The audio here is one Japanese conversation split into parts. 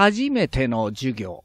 初めての授業。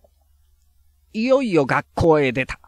いよいよ学校へ出た。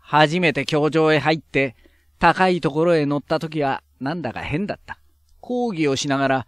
初めて教場へ入って、高いところへ乗った時は、なんだか変だった。講義をしながら、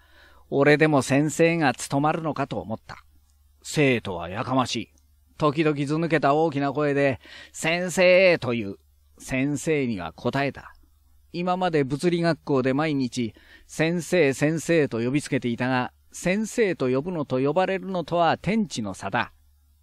俺でも先生が務まるのかと思った。生徒はやかましい。時々ず抜けた大きな声で、先生という、先生には答えた。今まで物理学校で毎日、先生先生と呼びつけていたが、先生と呼ぶのと呼ばれるのとは天地の差だ。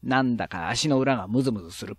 なんだか足の裏がムズムズする。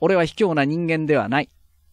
俺は卑怯な人間ではない。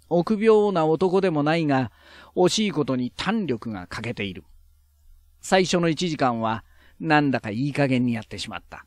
臆病な男でもないが、惜しいことに胆力が欠けている。最初の一時間は、なんだかいい加減にやってしまった。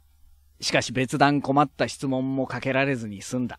しかし別段困った質問もかけられずに済んだ。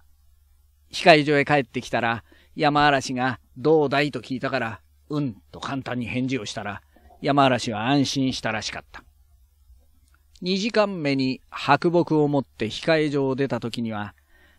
控え所へ帰ってきたら、山嵐がどうだいと聞いたから、うんと簡単に返事をしたら、山嵐は安心したらしかった。二時間目に白木を持って控え所を出た時には、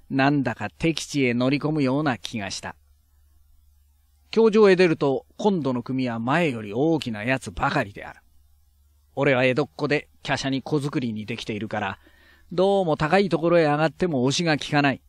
なんだか敵地へ乗り込むような気がした。教場へ出ると、今度の組は前より大きな奴ばかりである。俺は江戸っ子で華奢に子作りにできているから、どうも高いところへ上がっても押しが効かない。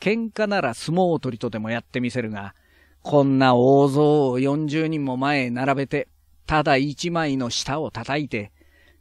喧嘩なら相撲取りとでもやってみせるが、こんな大像を40人も前へ並べて、ただ一枚の舌を叩いて、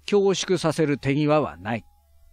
恐縮させる手際はない。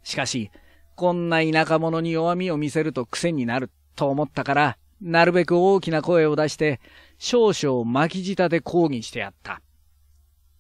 しかし、こんな田舎者に弱みを見せると癖になると思ったから、なるべく大きな声を出して、少々巻き舌で抗議してやった。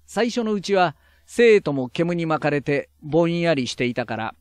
最初のうちは、生徒も煙に巻かれてぼんやりしていたから、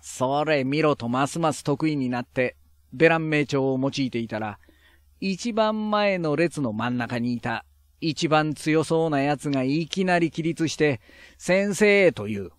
それ見ろとますます得意になってベラン名帳を用いていたら、一番前の列の真ん中にいた、一番強そうな奴がいきなり起立して、先生と言う。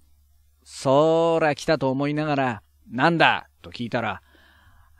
そーら来たと思いながら、なんだと聞いたら、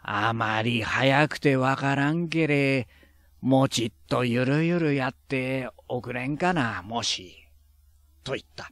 あまり早くてわからんけれ、もちっとゆるゆるやっておくれんかな、もし。と言った。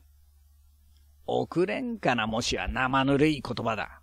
おくれんかな、もしは生ぬるい言葉だ。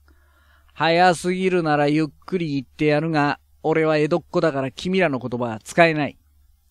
早すぎるならゆっくり言ってやるが、俺は江戸っ子だから君らの言葉は使えない。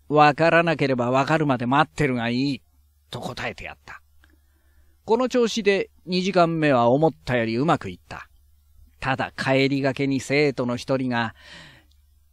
わからなければわかるまで待ってるがいい。と答えてやった。この調子で2時間目は思ったよりうまくいった。ただ帰りがけに生徒の一人が、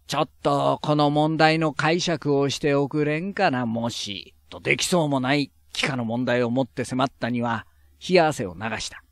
ちょっとこの問題の解釈をしておくれんかな、もし、とできそうもない幾何の問題を持って迫ったには、冷や汗を流した。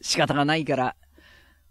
仕方がないから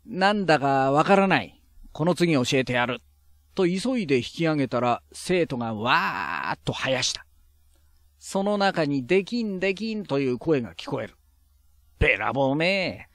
なんだかわからない。この次教えてやる。と急いで引き上げたら、生徒がわーっと生やした。その中にできんできんという声が聞こえる。べらぼうめ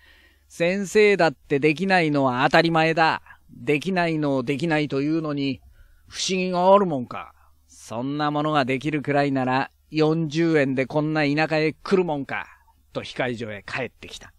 先生だってできないのは当たり前だ。できないのをできないというのに、不思議があるもんか。そんなものができるくらいなら、40円でこんな田舎へ来るもんか。と控え所へ帰ってきた。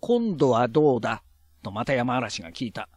今度はどうだ？とまた山嵐が聞いた。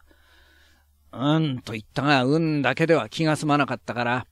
うんと言ったが、うんだけでは気が済まなかったから、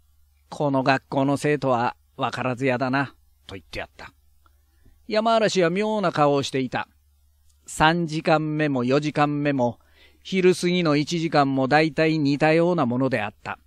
この学校の生徒は分からずやだな、と言ってやった。山嵐は妙な顔をしていた。3時間目も4時間目も、昼過ぎの1時間も大体似たようなものであった。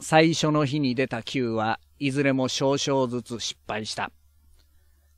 最初の日に出た9はいずれも少々ずつ失敗した。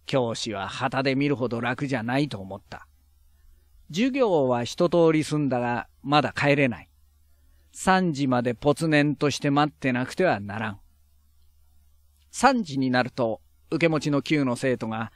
教師は旗で見るほど楽じゃないと思った。授業は一通り済んだが、まだ帰れない。三時までぽつねんとして待ってなくてはならん。三時になると、受け持ちの級の生徒が、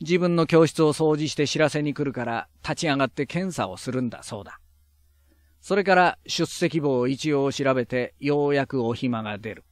自分の教室を掃除して知らせに来るから立ち上がって検査をするんだそうだ。それから出席簿を一応調べてようやくお暇が出る。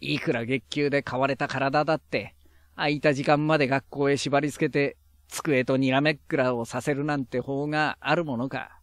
いくら月給で買われた体だって、空いた時間まで学校へ縛り付けて机とにらめっくらをさせるなんて法があるものか。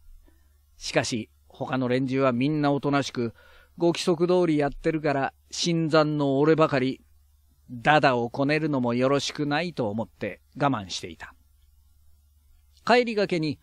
しかし、他の連中はみんなおとなしく、ご規則通りやってるから、新参の俺ばかり、ダダをこねるのもよろしくないと思って我慢していた。帰りがけに、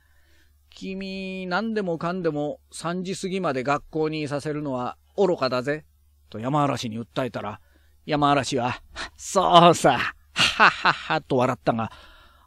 君、何でもかんでも3時過ぎまで学校にいさせるのは愚かだぜ、と山嵐に訴えたら、山嵐は、そうさ、はっはっはと笑ったが、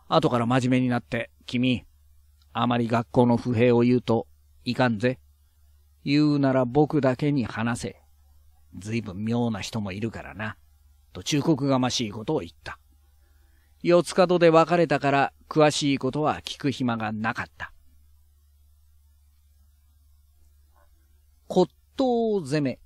後から真面目になって、君、あまり学校の不平を言うといかんぜ。言うなら僕だけに話せ。ずいぶん妙な人もいるからな。と忠告がましいことを言った。四つ角で別れたから詳しいことは聞く暇がなかった。骨董攻め。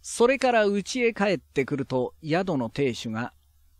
それから家へ帰ってくると宿の亭主が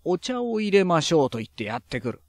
お茶を入れましょうと言ってやってくる。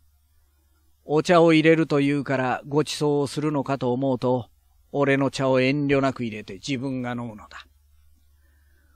お茶を入れると言うからご馳走をするのかと思うと、俺の茶を遠慮なく入れて自分が飲むのだ。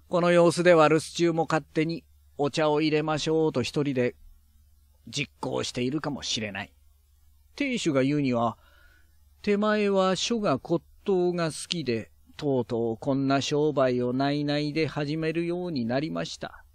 この様子では留守中も勝手にお茶を入れましょうと一人で実行しているかもしれない。亭主が言うには、手前は書が骨董が好きで、とうとうこんな商売を内々で始めるようになりました。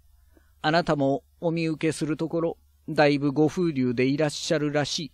あなたもお見受けするところ、だいぶご風流でいらっしゃるらしい。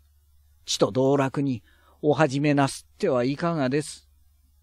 ちと道楽にお始めなすってはいかがです。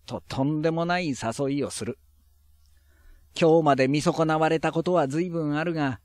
ととんでもない誘いをする。今日まで見損なわれたことは随分あるが、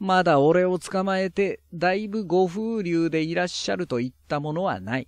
まだ俺を捕まえてだいぶご風流でいらっしゃるといったものはない。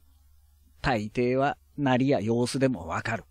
大抵はなりや様子でもわかる。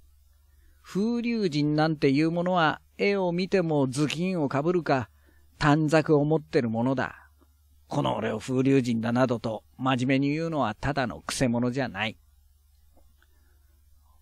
風流人なんていうものは絵を見ても頭巾をかぶるか短冊を持ってるものだ。この俺を風流人だなどと真面目に言うのはただの癖者じゃない。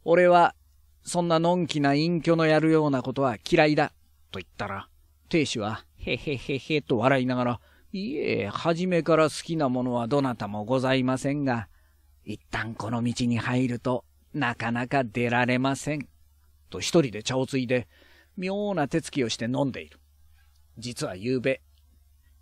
俺はそんなのんきな隠居のやるようなことは嫌いだ。と言ったら、亭主はへへへへと笑いながら、いえ、初めから好きなものはどなたもございませんが、一旦この道に入るとなかなか出られません。と一人で茶をついで、妙な手つきをして飲んでいる。実は夕べ、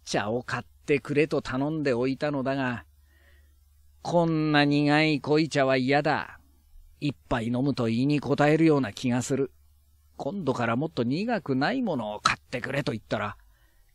茶を買ってくれと頼んでおいたのだが、こんな苦い濃い茶は嫌だ。一杯飲むと胃に応えるような気がする。今度からもっと苦くないものを買ってくれと言ったら、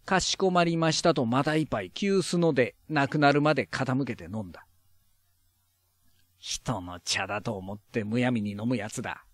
かしこまりましたとまた一杯急須のでなくなるまで傾けて飲んだ。人の茶だと思ってむやみに飲むやつだ。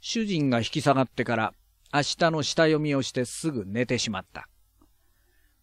主人が引き下がってから明日の下読みをしてすぐ寝てしまった。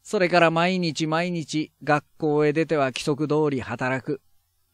それから毎日毎日学校へ出ては規則通り働く。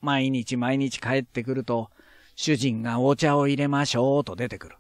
毎日毎日帰ってくると、主人がお茶を入れましょうと出てくる。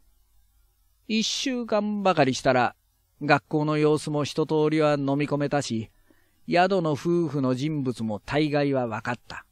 一週間ばかりしたら学校の様子も一通りは飲み込めたし、宿の夫婦の人物も大概は分かった。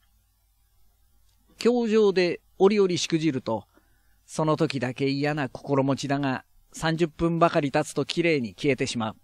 教場で折々しくじると、その時だけ嫌な心持ちだが、30分ばかり経つと綺麗に消えてしまう。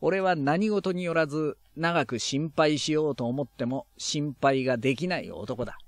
俺は何事によらず長く心配しようと思っても心配ができない男だ。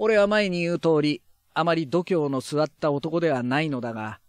俺は前に言う通り、あまり度胸の座った男ではないのだが、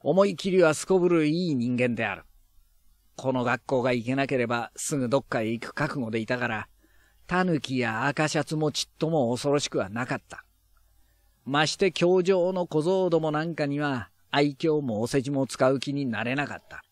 思い切りはすこぶるいい人間である。この学校が行けなければすぐどっかへ行く覚悟でいたから、狸や赤シャツもちっとも恐ろしくはなかった。まして教場の小僧どもなんかには愛嬌もお世辞も使う気になれなかった。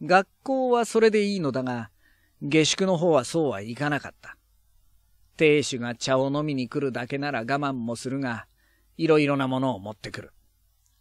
学校はそれでいいのだが、下宿の方はそうはいかなかった。亭主が茶を飲みに来るだけなら我慢もするが、いろいろなものを持ってくる。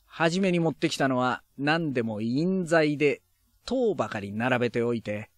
はじめに持ってきたのは何でも印材で塔ばかり並べておいて、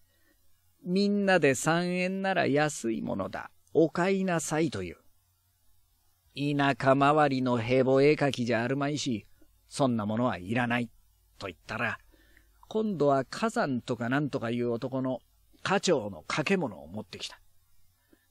みんなで三円なら安いものだ。お買いなさいという。田舎周りのヘボ絵描きじゃあるまいし、そんなものはいらない。と言ったら、今度は火山とかなんとかいう男の家長の掛け物を持ってきた。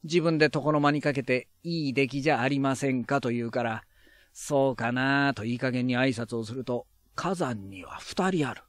自分で床の間にかけていい出来じゃありませんかと言うから、そうかなといい加減に挨拶をすると、火山には二人ある。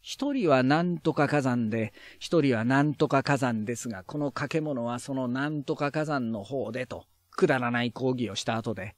一人はなんとか火山で、一人はなんとか火山ですが、この掛け物はそのなんとか火山の方でと、くだらない講義をした後で、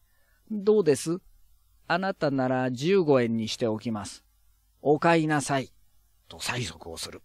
どうです？あなたなら十五円にしておきます。お買いなさい。と催促をする。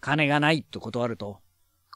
金がないと断ると、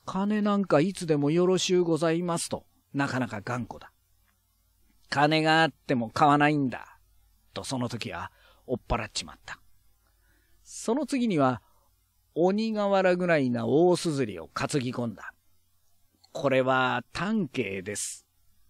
金なんかいつでもよろしゅうございますと、なかなか頑固だ。金があっても買わないんだ。とその時は、追っ払っちまった。その次には、鬼瓦ぐらいな大すずりを担ぎ込んだ。これは短慶です。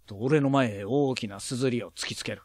と俺の前へ大きなすずりを突きつける。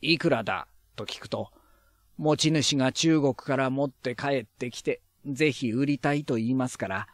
いくらだ？と聞くと、持ち主が中国から持って帰ってきて、ぜひ売りたいと言いますから、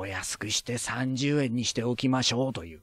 お安くして30円にしておきましょうという。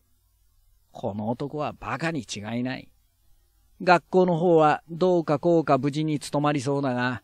この男は馬鹿に違いない。学校の方はどうかこうか無事に務まりそうだが、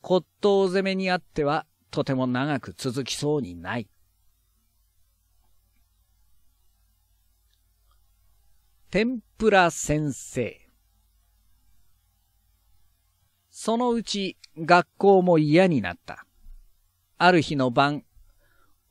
骨董攻めにあってはとても長く続きそうにない。天ぷら先生。そのうち学校も嫌になった。ある日の晩、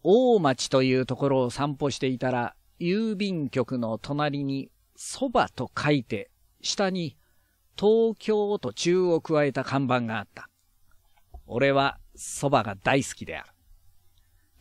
大町というところを散歩していたら、郵便局の隣に蕎麦と書いて、下に東京と中を加えた看板があった。俺は蕎麦が大好きである。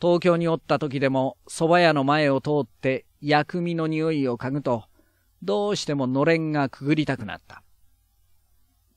東京におった時でも蕎麦屋の前を通って薬味の匂いを嗅ぐと、どうしてものれんがくぐりたくなった。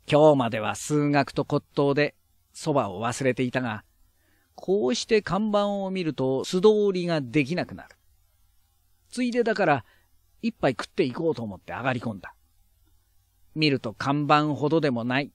今日までは数学と骨董で蕎麦を忘れていたが、こうして看板を見ると素通りができなくなる。ついでだから一杯食っていこうと思って上がり込んだ。見ると看板ほどでもない。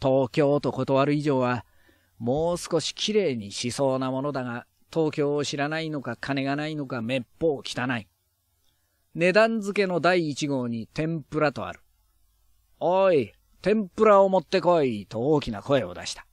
東京と断る以上は、もう少し綺麗にしそうなものだが、東京を知らないのか金がないのかめっぽう汚い。値段付けの第一号に天ぷらとある。おい、天ぷらを持ってこいと大きな声を出した。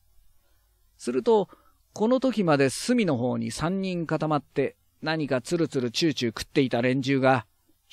すると、この時まで隅の方に三人固まって何かつるつるチューチュー食っていた連中が、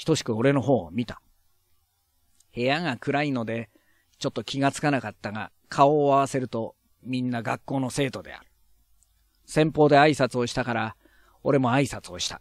等しく俺の方を見た。部屋が暗いので、ちょっと気がつかなかったが、顔を合わせるとみんな学校の生徒である。先方で挨拶をしたから、俺も挨拶をした。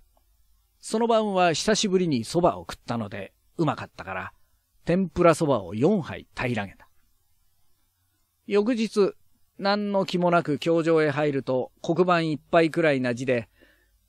その晩は久しぶりに蕎麦を食ったので、うまかったから、天ぷら蕎麦を4杯平らげた。翌日、何の気もなく教場へ入ると黒板いっぱいくらいな字で、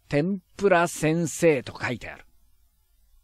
天ぷら先生と書いてある。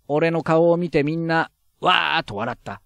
俺の顔を見てみんな、わーっと笑った。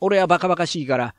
俺はバカバカしいから、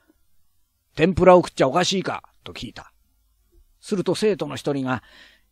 天ぷらを食っちゃおかしいかと聞いた。すると生徒の一人が、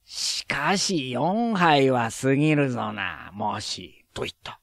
しかし四杯は過ぎるぞな、もし、と言った。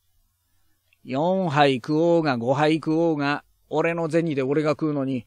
四杯食おうが五杯食おうが、俺の銭で俺が食うのに、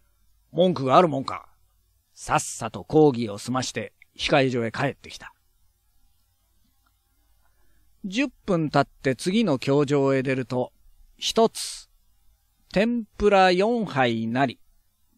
文句があるもんか。さっさと講義を済まして、控え所へ帰ってきた。十分経って次の教場へ出ると、一つ、天ぷら四杯なり、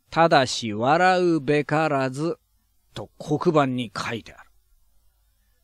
ただし笑うべからず、と黒板に書いてある。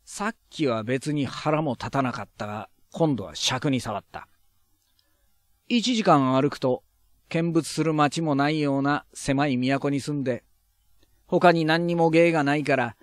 さっきは別に腹も立たなかったが、今度は尺に触った。一時間歩くと見物する街もないような狭い都に住んで、他に何にも芸がないから、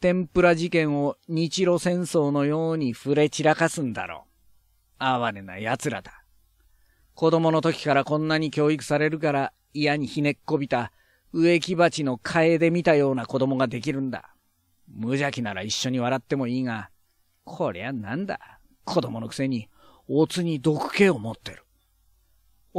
天ぷら事件を日露戦争のように触れ散らかすんだろう。哀れな奴らだ。子供の時からこんなに教育されるから嫌にひねっこびた植木鉢の替えで見たような子供ができるんだ。無邪気なら一緒に笑ってもいいが、こりゃなんだ。子供のくせに、おつに毒気を持ってる。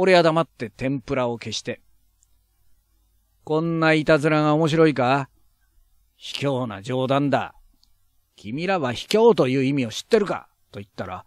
俺は黙って天ぷらを消して。こんないたずらが面白いか？卑怯な冗談だ。君らは卑怯という意味を知ってるか？と言ったら、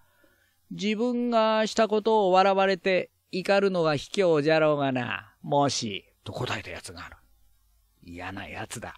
自分がしたことを笑われて怒るのが卑怯じゃろうがな、もし、と答えた奴がある。嫌な奴だ。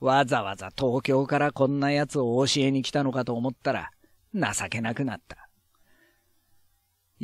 わざわざ東京からこんな奴を教えに来たのかと思ったら、情けなくなった。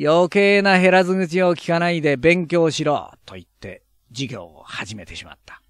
余計な減らず口を聞かないで勉強しろと言って授業を始めてしまった。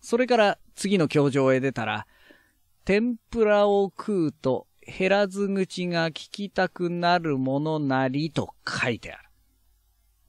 それから次の教場へ出たら、天ぷらを食うと減らず口が聞きたくなるものなりと書いてある。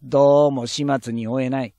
どうも始末に終えない。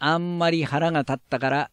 あんまり腹が立ったから、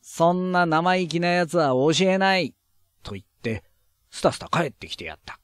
そんな生意気な奴は教えないと言って、スタスタ帰ってきてやった。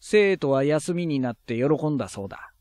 生徒は休みになって喜んだそうだ。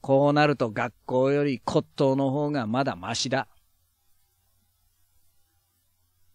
こうなると学校より骨董の方がまだマシだ。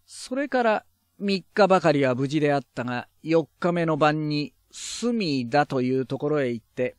それから三日ばかりは無事であったが、四日目の晩に隅田というところへ行って、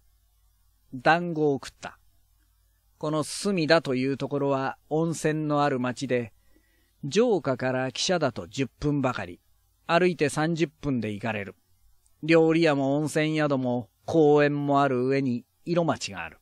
団子を食った。この隅田というところは温泉のある町で、城下から汽車だと10分ばかり、歩いて30分で行かれる。料理屋も温泉宿も公園もある上に色町がある。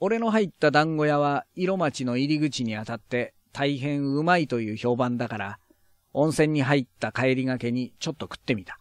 俺の入った団子屋は色町の入り口にあたって大変うまいという評判だから、温泉に入った帰りがけにちょっと食ってみた。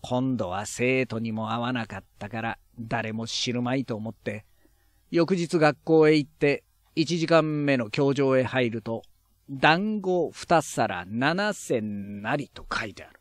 今度は生徒にも会わなかったから誰も知るまいと思って、翌日学校へ行って1時間目の教場へ入ると、団子二皿七銭なりと書いてある。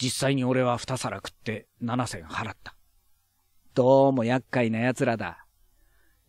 実際に俺は二皿食って七銭払った。どうも厄介な奴らだ。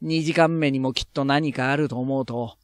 二時間目にもきっと何かあると思うと、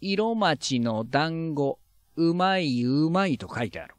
色町の団子、うまいうまいと書いてある。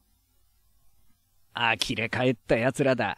呆れ返った奴らだ。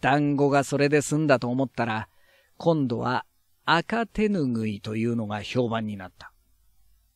団子がそれで済んだと思ったら、今度は赤手ぬぐいというのが評判になった。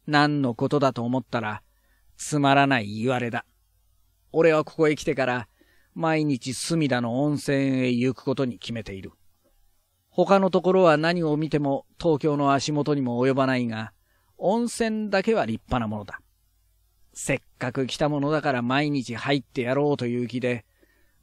何のことだと思ったら、つまらない言われだ。俺はここへ来てから、毎日隅田の温泉へ行くことに決めている。他のところは何を見ても東京の足元にも及ばないが、温泉だけは立派なものだ。せっかく来たものだから毎日入ってやろうという気で、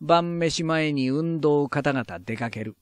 晩飯前に運動方々出かける。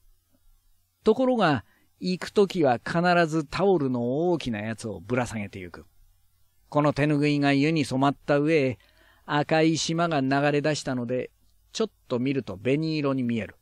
ところが、行くときは必ずタオルの大きなやつをぶら下げてゆく。この手ぬぐいが湯に染まった上赤い島が流れ出したので、ちょっと見ると紅色に見える。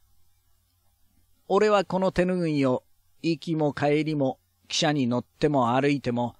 俺はこの手ぬぐいを行きも帰りも汽車に乗っても歩いても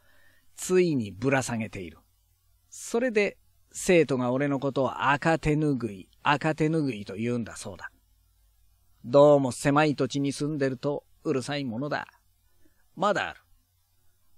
ついにぶら下げている。それで生徒が俺のことを赤手ぬぐい、赤手ぬぐいと言うんだそうだ。どうも狭い土地に住んでるとうるさいものだ。まだある。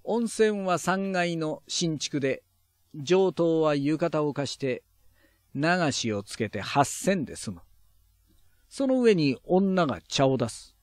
温泉は3階の新築で、上等は浴衣を貸して、流しをつけて八千で済む。その上に女が茶を出す。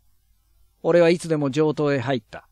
俺はいつでも上等へ入った。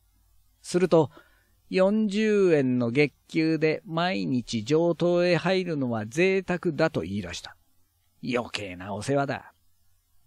すると、40円の月給で毎日上等へ入るのは贅沢だと言い出した。余計なお世話だ。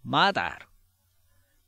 まだある。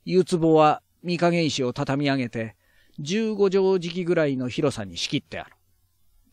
湯壺は御影石を畳み上げて、15畳敷ぐらいの広さに仕切ってある。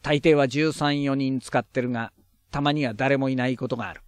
大抵は13、4人使ってるが、たまには誰もいないことがある。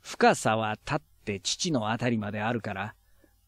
深さは立って父のあたりまであるから、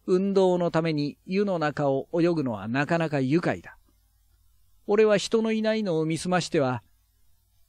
運動のために湯の中を泳ぐのはなかなか愉快だ。俺は人のいないのを見すましては、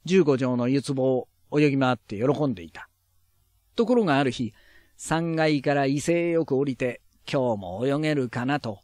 15畳の湯壺を泳ぎ回って喜んでいた。ところがある日、3階から威勢よく降りて、今日も泳げるかなと、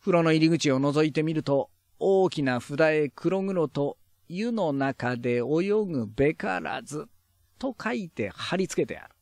風呂の入り口を覗いてみると、大きな札へ黒黒と湯の中で泳ぐべからずと書いて貼り付けてある。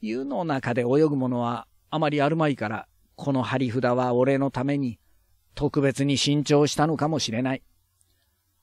湯の中で泳ぐものはあまりあるまいから、この貼り札は俺のために特別に新調したのかもしれない。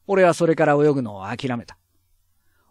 俺はそれから泳ぐのを諦めた。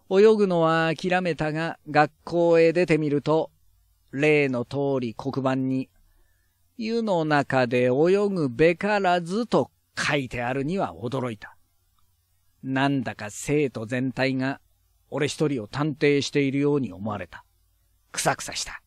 泳ぐのは諦めたが、学校へ出てみると、例の通り黒板に、湯の中で泳ぐべからずと書いてあるには驚いた。なんだか生徒全体が俺一人を探偵しているように思われた。くさくさした。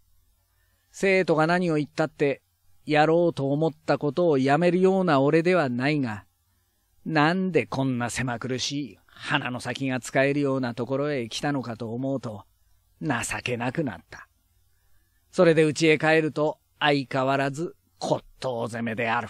生徒が何を言ったってやろうと思ったことをやめるような俺ではないが、なんでこんな狭苦しい鼻の先が使えるようなところへ来たのかと思うと、情けなくなった。それで家へ帰ると相変わらず骨董攻めである。